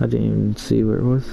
I didn't even see where it was.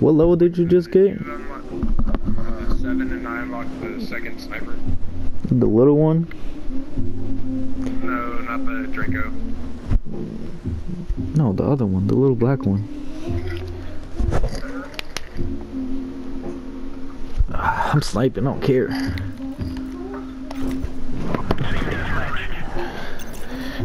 What level did you just get? Uh, seven and I unlocked the second sniper. The little one? No, not the Draco. No, the other one, the little black one. I'm sniping, I don't care.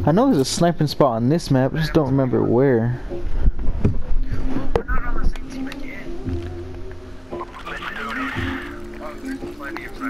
I know there's a sniping spot on this map, I just don't remember where. Yeah,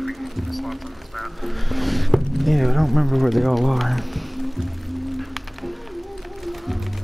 I don't remember where they all are.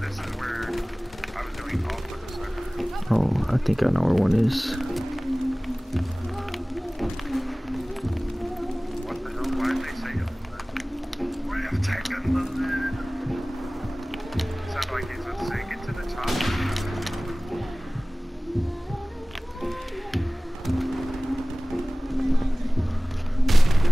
This is where I was doing all the. Oh, I think I know where one is.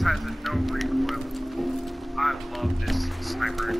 This has a no recoil. I love this sniper.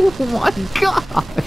Oh my god!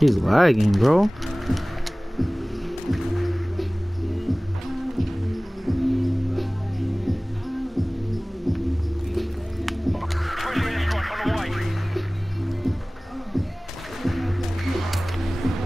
He's lagging, bro.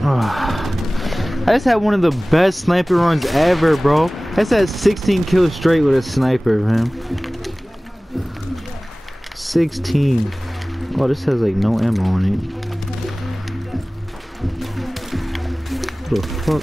Ah. I just had one of the best sniper runs ever, bro. I just had 16 kills straight with a sniper, man. 16. Oh, this has like no ammo on it. The fuck?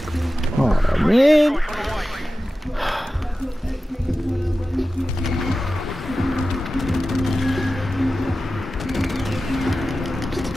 Oh, man.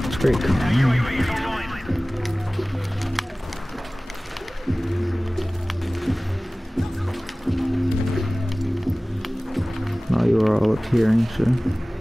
It's great. Oh, you are all up here, ain't you?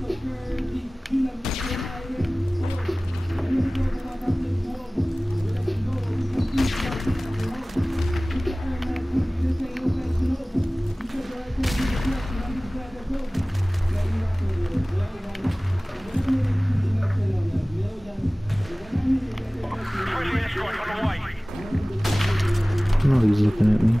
Know he's looking at me.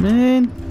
We're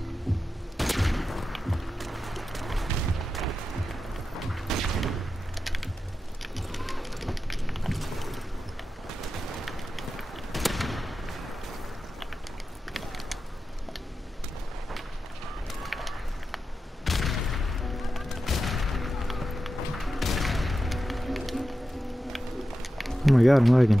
Oh my god, I'm lagging.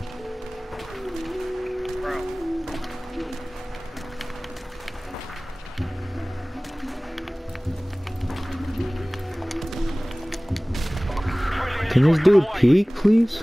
Can this dude peek, please?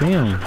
Damn.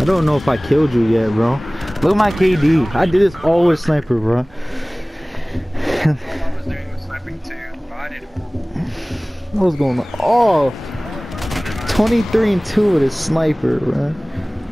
I don't know if I killed you yet, bro. Look at my KD. I did this all with sniper, bro. Too, but I did horrible. What was going off? 23 and 2 with a sniper.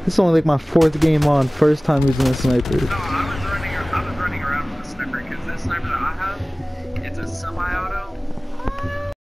This is only like my fourth game on, first time using a sniper.